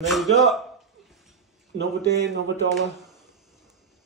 There you go. Another day, another dollar,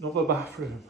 another bathroom.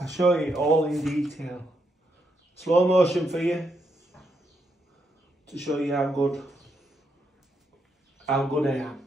I'll show you all in detail. Slow motion for you to show you how good how good I am.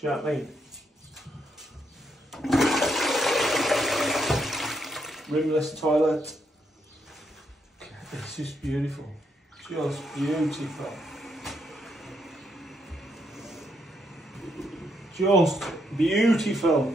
Do you know what I mean? Rimless toilet. It's just beautiful. Just beautiful. Just beautiful.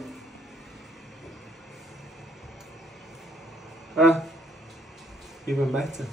Huh? Even better.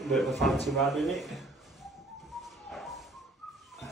A bit of a fancy rad in it.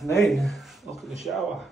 And then, look at the shower.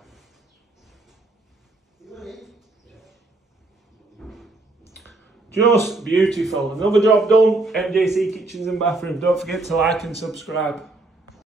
Just beautiful. Another job done. MJC Kitchens and Bathrooms. Don't forget to like and subscribe.